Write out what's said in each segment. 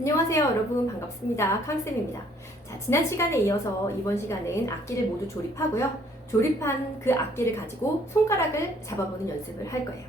안녕하세요 여러분. 반갑습니다康쌤입니다. 자 지난 시간에 이어서 이번 시간은 악기를 모두 조립하고요. 조립한 그 악기를 가지고 손가락을 잡아보는 연습을 할 거예요.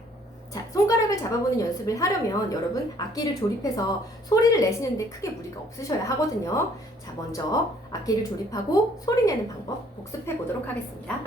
자 손가락을 잡아보는 연습을 하려면 여러분 악기를 조립해서 소리를 내시는데 크게 무리가 없으셔야 하거든요. 자 먼저 악기를 조립하고 소리 내는 방법 복습해 보도록 하겠습니다.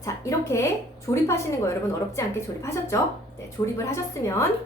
자 이렇게 조립하시는 거 여러분 어렵지 않게 조립하셨죠? 네 조립을 하셨으면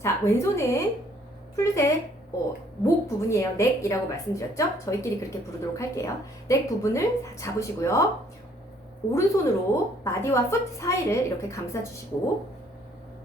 자 왼손은 플룻의 어, 목 부분이에요. 넥이라고 말씀드렸죠? 저희끼리 그렇게 부르도록 할게요. 넥 부분을 잡으시고요. 오른손으로 마디와 풋 사이를 이렇게 감싸주시고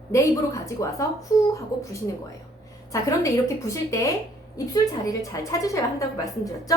내 입으로 가지고 와서 후 하고 부시는 거예요. 자, 그런데 이렇게 부실 때 입술 자리를 잘 찾으셔야 한다고 말씀드렸죠?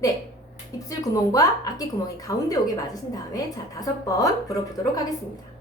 네. 입술 구멍과 악기 구멍이 가운데 오게 맞으신 다음에 자, 다섯 번 불어보도록 하겠습니다.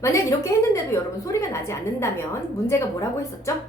만약 이렇게 했는데도 여러분 소리가 나지 않는다면 문제가 뭐라고 했었죠?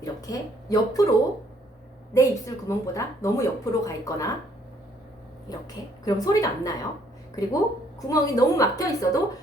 이렇게 옆으로 내 입술 구멍보다 너무 옆으로 가 있거나 이렇게 그럼 소리가 안 나요. 그리고 구멍이 너무 막혀 있어도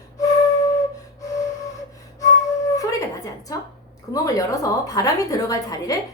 소리가 나지 않죠? 구멍을 열어서 바람이 들어갈 자리를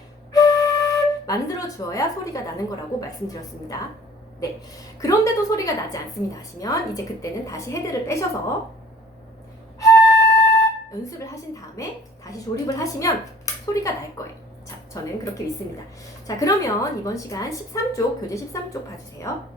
만들어 주어야 소리가 나는 거라고 말씀드렸습니다. 네. 그런데도 소리가 나지 않습니다 하시면 이제 그때는 다시 헤드를 빼셔서 연습을 하신 다음에 다시 조립을 하시면 소리가 날 거예요. 자, 저는 그렇게 믿습니다. 자, 그러면 이번 시간 13쪽, 교재 13쪽 봐주세요.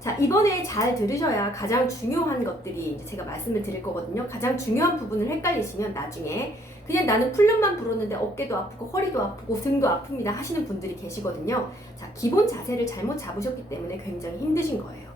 자, 이번에 잘 들으셔야 가장 중요한 것들이 이제 제가 말씀을 드릴 거거든요. 가장 중요한 부분을 헷갈리시면 나중에 그냥 나는 플룻만 불었는데 어깨도 아프고 허리도 아프고 등도 아픕니다 하시는 분들이 계시거든요. 자, 기본 자세를 잘못 잡으셨기 때문에 굉장히 힘드신 거예요.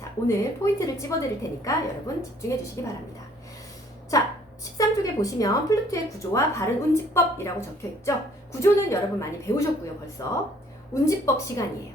자, 오늘 포인트를 찝어드릴 테니까 여러분 집중해 주시기 바랍니다. 자, 13쪽에 보시면 플루트의 구조와 바른 운지법이라고 적혀 있죠. 구조는 여러분 많이 배우셨고요, 벌써. 운지법 시간이에요.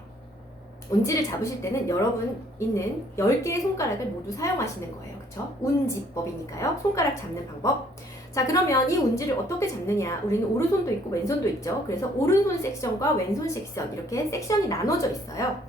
운지를 잡으실 때는 여러분 있는 10개의 손가락을 모두 사용하시는 거예요. 그쵸? 운지법이니까요. 손가락 잡는 방법. 자, 그러면 이 운지를 어떻게 잡느냐? 우리는 오른손도 있고 왼손도 있죠. 그래서 오른손 섹션과 왼손 섹션 이렇게 섹션이 나눠져 있어요.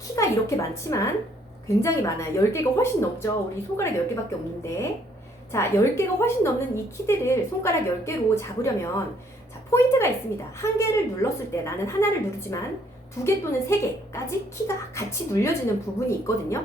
키가 이렇게 많지만 굉장히 많아요. 10개가 훨씬 넘죠. 우리 손가락 10개밖에 없는데. 자, 10개가 훨씬 넘는 이 키들을 손가락 10개로 잡으려면 자, 포인트가 있습니다. 한 개를 눌렀을 때 나는 하나를 누르지만 두 개 또는 세 개까지 키가 같이 눌려지는 부분이 있거든요.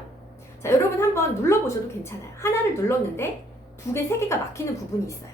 자, 여러분 한번 눌러보셔도 괜찮아요. 하나를 눌렀는데 두 개, 세 개가 막히는 부분이 있어요.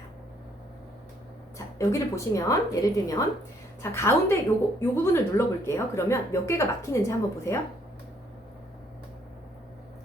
자, 여기를 보시면 예를 들면 자, 가운데 요거, 요 부분을 눌러볼게요. 그러면 몇 개가 막히는지 한번 보세요.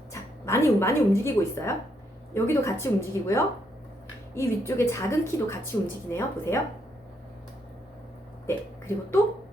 자, 많이, 많이 움직이고 있어요. 여기도 같이 움직이고요. 이 위쪽에 작은 키도 같이 움직이네요. 보세요. 네, 그리고 또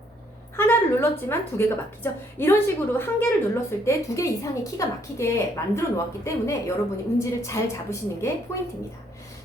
하나를 눌렀지만 두 개가 막히죠. 이런 식으로 한 개를 눌렀을 때 두 개 이상의 키가 막히게 만들어 놓았기 때문에 여러분이 운지를 잘 잡으시는 게 포인트입니다.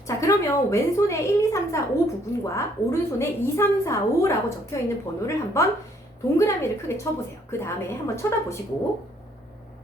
자, 그러면 왼손에 1, 2, 3, 4, 5 부분과 오른손에 2, 3, 4, 5라고 적혀 있는 번호를 한번 동그라미를 크게 쳐보세요. 그 다음에 한번 쳐다보시고,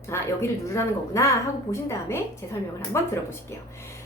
아, 여기를 누르라는 거구나 하고 보신 다음에 제 설명을 한번 들어보실게요.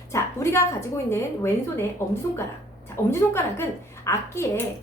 자, 우리가 가지고 있는 왼손의 엄지손가락. 자, 엄지손가락은 악기의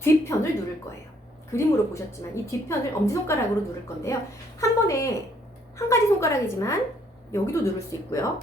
뒷편을 누를 거예요. 그림으로 보셨지만 이 뒷편을 엄지손가락으로 누를 건데요. 한 번에 한 가지 손가락이지만 여기도 누를 수 있고요.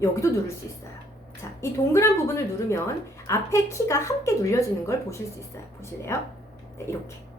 여기도 누를 수 있어요. 자, 이 동그란 부분을 누르면 앞에 키가 함께 눌려지는 걸 보실 수 있어요. 보실래요? 네, 이렇게.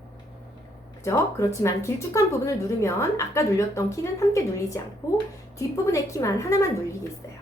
그죠? 그렇지만 길쭉한 부분을 누르면 아까 눌렸던 키는 함께 눌리지 않고 뒷부분의 키만 하나만 눌리게 있어요.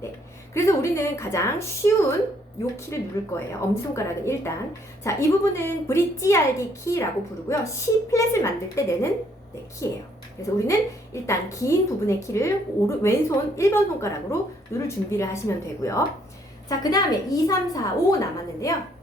네. 그래서 우리는 가장 쉬운 요 키를 누를 거예요. 엄지손가락은 일단. 자, 이 부분은 브릿지 알기 키라고 부르고요. C 플랫을 만들 때 내는 네, 키예요. 그래서 우리는 일단 긴 부분의 키를 오른, 왼손 1번 손가락으로 누를 준비를 하시면 되고요. 자, 그 다음에 2, 3, 4, 5 남았는데요.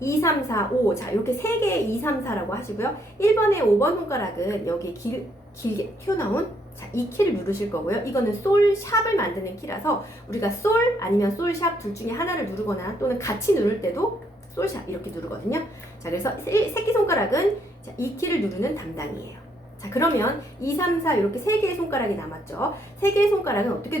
2, 3, 4, 5. 자, 이렇게 세 개의 2, 3, 4라고 하시고요. 1번의 5번 손가락은 여기 길, 길게 튀어나온 자, 이 키를 누르실 거고요. 이거는 솔 샵을 만드는 키라서 우리가 솔 아니면 솔샵 둘 중에 하나를 누르거나 또는 같이 누를 때도 솔샵 이렇게 누르거든요. 자, 그래서 세- 새끼손가락은 자, 이 키를 누르는 담당이에요. 자, 그러면 2, 3, 4 이렇게 세 개의 손가락이 남았죠. 세 개의 손가락은 어떻게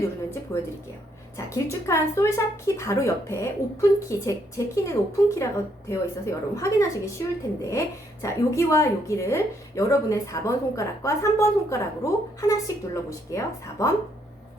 누르는지 보여드릴게요. 자, 길쭉한 솔샵 키 바로 옆에 오픈 키, 제, 제 키는 오픈 키라고 되어 있어서 여러분 확인하시기 쉬울 텐데, 자, 여기와 여기를 여러분의 4번 손가락과 3번 손가락으로 하나씩 눌러보실게요. 4번,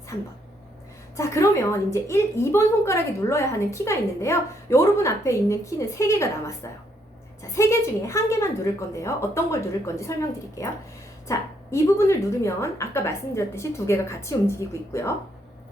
3번. 자, 그러면 이제 1, 2번 손가락이 눌러야 하는 키가 있는데요. 여러분 앞에 있는 키는 3개가 남았어요. 자, 3개 중에 한 개만 누를 건데요. 어떤 걸 누를 건지 설명드릴게요. 자, 이 부분을 누르면 아까 말씀드렸듯이 두 개가 같이 움직이고 있고요.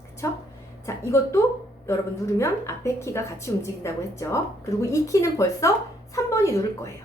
그쵸? 자, 이것도 여러분 누르면 앞에 키가 같이 움직인다고 했죠. 그리고 이 키는 벌써 3번이 누를 거예요.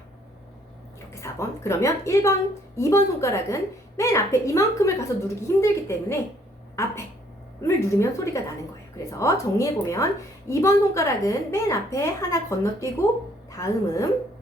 이렇게 4번. 그러면 1번, 2번 손가락은 맨 앞에 이만큼을 가서 누르기 힘들기 때문에 앞에 을 누르면 소리가 나는 거예요. 그래서 정리해 보면 2번 손가락은 맨 앞에 하나 건너뛰고 다음 음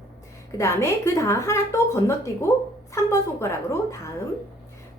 그 다음에 그 다음 하나 또 건너뛰고 3번 손가락으로 다음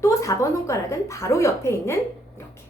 또 4번 손가락은 바로 옆에 있는 이렇게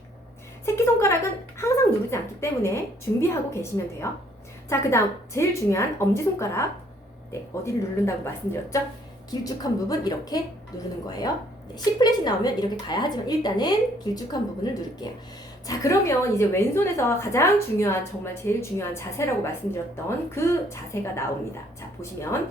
새끼손가락은 항상 누르지 않기 때문에 준비하고 계시면 돼요. 자, 그 다음 제일 중요한 엄지손가락 네, 어디를 누른다고 말씀드렸죠? 길쭉한 부분 이렇게 누르는 거예요. 네, C 플랫이 나오면 이렇게 가야 하지만 일단은 길쭉한 부분을 누를게요. 자, 그러면 이제 왼손에서 가장 중요한 정말 제일 중요한 자세라고 말씀드렸던 그 자세가 나옵니다. 자, 보시면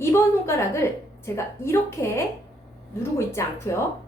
2번 손가락을 제가 이렇게 누르고 있지 않고요.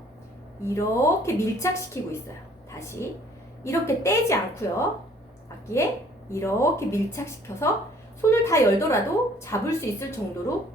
이렇게 밀착시키고 있어요. 다시 이렇게 떼지 않고요. 악기에 이렇게 밀착시켜서 손을 다 열더라도 잡을 수 있을 정도로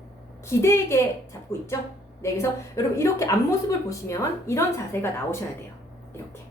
기대게 잡고 있죠. 네, 그래서 여러분 이렇게 앞모습을 보시면 이런 자세가 나오셔야 돼요. 이렇게.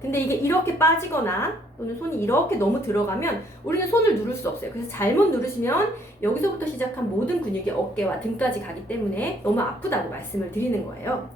근데 이게 이렇게 빠지거나 또는 손이 이렇게 너무 들어가면 우리는 손을 누를 수 없어요. 그래서 잘못 누르시면 여기서부터 시작한 모든 근육이 어깨와 등까지 가기 때문에 너무 아프다고 말씀을 드리는 거예요.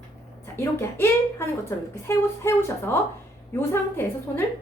자, 이렇게 1 하는 것처럼 이렇게 세우, 세우셔서 이 상태에서 손을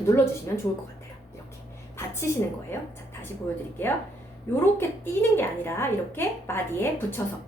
눌러주시면 좋을 것 같아요. 이렇게 받치시는 거예요. 자, 다시 보여드릴게요. 이렇게 뛰는 게 아니라 이렇게 마디에 붙여서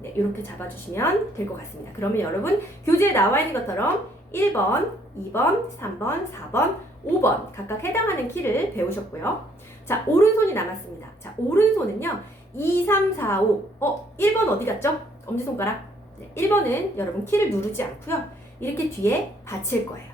네, 이렇게 잡아주시면 될 것 같습니다. 그러면 여러분 교재에 나와 있는 것처럼 1번, 2번, 3번, 4번, 5번 각각 해당하는 키를 배우셨고요. 자, 오른손이 남았습니다. 자, 오른손은요. 2, 3, 4, 5. 어, 1번 어디 갔죠? 엄지손가락. 네, 1번은 여러분 키를 누르지 않고요. 이렇게 뒤에 받칠 거예요.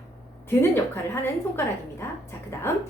드는 역할을 하는 손가락입니다. 자, 그 다음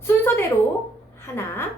순서대로 하나,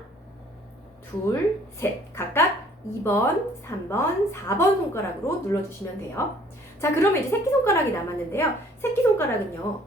둘, 셋. 각각 2번, 3번, 4번 손가락으로 눌러주시면 돼요. 자, 그러면 이제 새끼손가락이 남았는데요. 새끼손가락은요,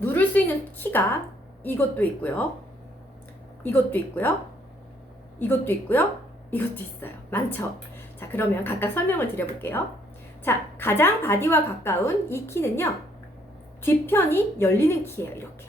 누를 수 있는 키가 이것도 있고요. 이것도 있고요. 이것도 있고요. 이것도 있어요. 많죠? 자, 그러면 각각 설명을 드려볼게요. 자, 가장 바디와 가까운 이 키는요, 뒷편이 열리는 키예요. 이렇게.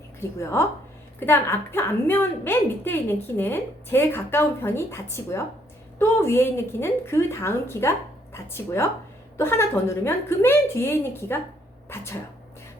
네, 그리고요. 그 다음 앞편, 앞면 맨 밑에 있는 키는 제일 가까운 편이 닫히고요. 또 위에 있는 키는 그 다음 키가 닫히고요. 또 하나 더 누르면 그 맨 뒤에 있는 키가 닫혀요.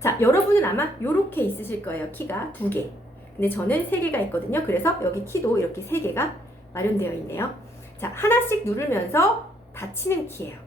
자, 여러분은 아마 이렇게 있으실 거예요. 키가 두 개. 근데 저는 세 개가 있거든요. 그래서 여기 키도 이렇게 세 개가 마련되어 있네요. 자, 하나씩 누르면서 닫히는 키예요.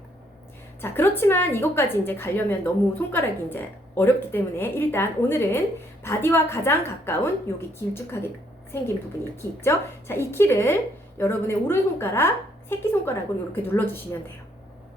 자, 그렇지만 이것까지 이제 가려면 너무 손가락이 이제 어렵기 때문에 일단 오늘은 바디와 가장 가까운 여기 길쭉하게 생긴 부분이 이 키 있죠? 자, 이 키를 여러분의 오른손가락, 새끼손가락으로 이렇게 눌러주시면 돼요.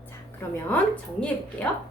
자, 그러면 정리해 볼게요.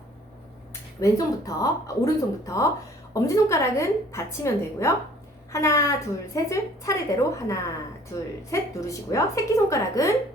왼손부터, 아, 오른손부터 엄지손가락은 받치면 되고요. 하나, 둘, 셋을 차례대로 하나, 둘, 셋 누르시고요. 새끼손가락은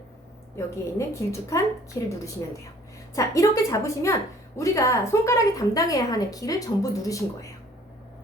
여기에 있는 길쭉한 키를 누르시면 돼요. 자, 이렇게 잡으시면 우리가 손가락이 담당해야 하는 키를 전부 누르신 거예요.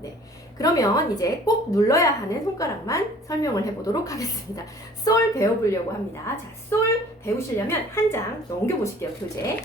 네. 그러면 이제 꼭 눌러야 하는 손가락만 설명을 해보도록 하겠습니다. 솔 배워보려고 합니다. 자, 솔 배우시려면 한 장 넘겨보실게요, 교재.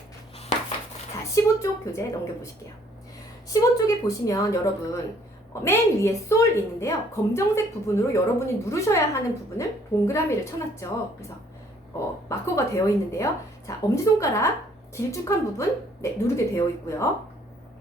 자, 15쪽 교재 넘겨보실게요. 15쪽에 보시면 여러분, 어, 맨 위에 솔이 있는데요. 검정색 부분으로 여러분이 누르셔야 하는 부분을 동그라미를 쳐놨죠. 그래서 어, 마커가 되어 있는데요. 자, 엄지손가락 길쭉한 부분 네, 누르게 되어 있고요.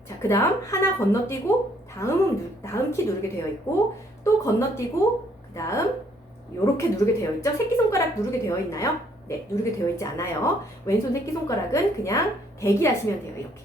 자, 그 다음 하나 건너뛰고 다음은 누, 다음 키 누르게 되어 있고 또 건너뛰고 그 다음 이렇게 누르게 되어 있죠. 새끼손가락 누르게 되어 있나요? 네, 누르게 되어 있지 않아요. 왼손 새끼손가락은 그냥 대기하시면 돼요. 이렇게.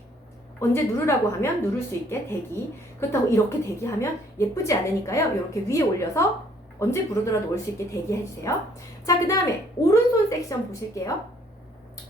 언제 누르라고 하면 누를 수 있게 대기. 그렇다고 이렇게 대기하면 예쁘지 않으니까요. 이렇게 위에 올려서 언제 부르더라도 올 수 있게 대기해 주세요. 자, 그 다음에 오른손 섹션 보실게요.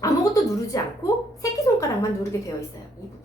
아무것도 누르지 않고 새끼손가락만 누르게 되어 있어요. 이 부분.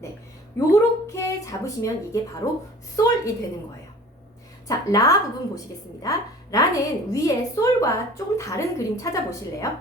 네. 요렇게 잡으시면 이게 바로 솔이 되는 거예요. 자, 라 부분 보시겠습니다. 라는 위에 솔과 조금 다른 그림 찾아보실래요?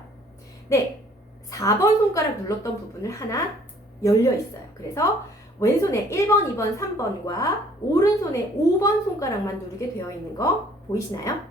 네. 4번 손가락 눌렀던 부분을 하나 열려 있어요. 그래서 왼손에 1번, 2번, 3번과 오른손에 5번 손가락만 누르게 되어 있는 거 보이시나요?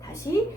다시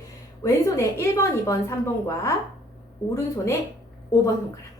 왼손에 1번, 2번, 3번과 오른손에 5번 손가락만.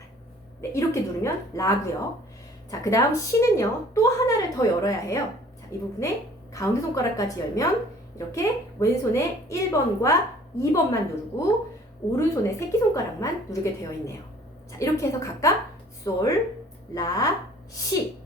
네, 이렇게 누르면 라고요. 자, 그 다음 시는요. 또 하나를 더 열어야 해요. 자, 이 부분에 가운데 손가락까지 열면 이렇게 왼손에 1번과 2번만 누르고 오른손에 새끼손가락만 누르게 되어 있네요. 자, 이렇게 해서 각각 솔, 라, 시,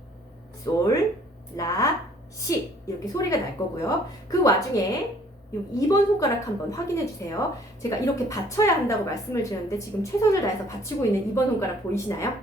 솔, 라, 시 이렇게 소리가 날 거고요. 그 와중에 이 2번 손가락 한번 확인해 주세요. 제가 이렇게 받쳐야 한다고 말씀을 드렸는데 지금 최선을 다해서 받치고 있는 2번 손가락 보이시나요?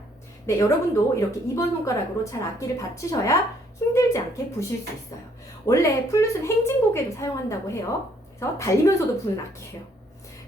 네, 여러분도 이렇게 2번 손가락으로 잘 악기를 받치셔야 힘들지 않게 부실 수 있어요. 원래 플룻은 행진곡에도 사용한다고 해요. 그래서 달리면서도 부는 악기예요.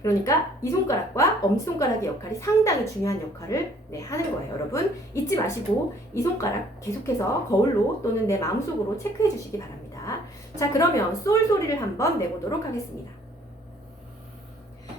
그러니까 이 손가락과 엄지손가락의 역할이 상당히 중요한 역할을 네, 하는 거예요, 여러분. 잊지 마시고 이 손가락 계속해서 거울로 또는 내 마음속으로 체크해 주시기 바랍니다. 자, 그러면 솔 소리를 한번 내보도록 하겠습니다.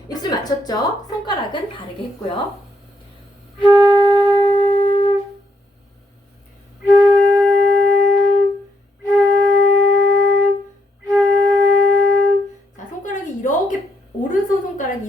입술 맞췄죠? 손가락은 바르게 했고요.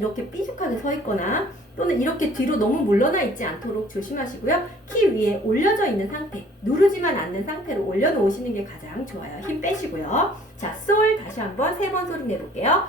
이 이렇게 삐죽하게 서 있거나 또는 이렇게 뒤로 너무 물러나 있지 않도록 조심하시고요. 키 위에 올려져 있는 상태, 누르지만 않는 상태로 올려놓으시는 게 가장 좋아요. 힘 빼시고요. 자, 솔 다시 한번 세 번 소리 내볼게요.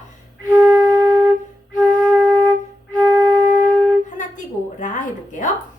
하나 띄고 라 해볼게요.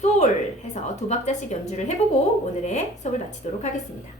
솔 해서 두 박자씩 연주를 해보고 오늘의 수업을 마치도록 하겠습니다.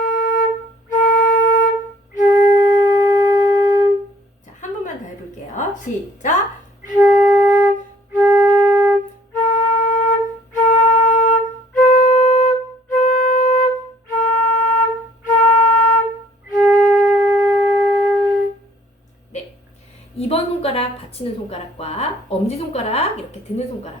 손가락 받치는 손가락과 엄지 손가락 이렇게 드는 손가락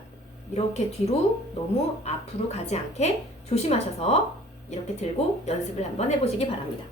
이렇게 뒤로 너무 앞으로 가지 않게 조심하셔서 이렇게 들고 연습을 한번 해보시기 바랍니다.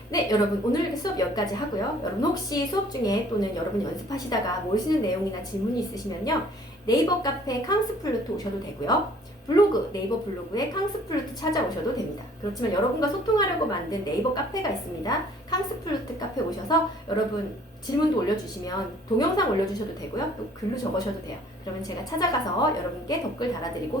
네, 여러분 오늘 수업 여기까지 하고요. 여러분 혹시 수업 중에 또는 여러분 연습하시다가 모르시는 내용이나 질문이 있으시면요. 네이버 카페 캉스플루트 오셔도 되고요. 블로그, 네이버 블로그에 캉스플루트 찾아오셔도 됩니다. 그렇지만 여러분과 소통하려고 만든 네이버 카페가 있습니다. 캉스플루트 카페 오셔서 여러분 질문도 올려주시면 동영상 올려주셔도 되고요. 또 글로 적으셔도 돼요. 그러면 제가 찾아가서 여러분께 댓글 달아드리고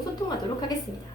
소통하도록 하겠습니다.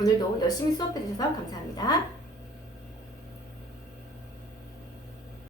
오늘도 열심히 수업해 주셔서 감사합니다.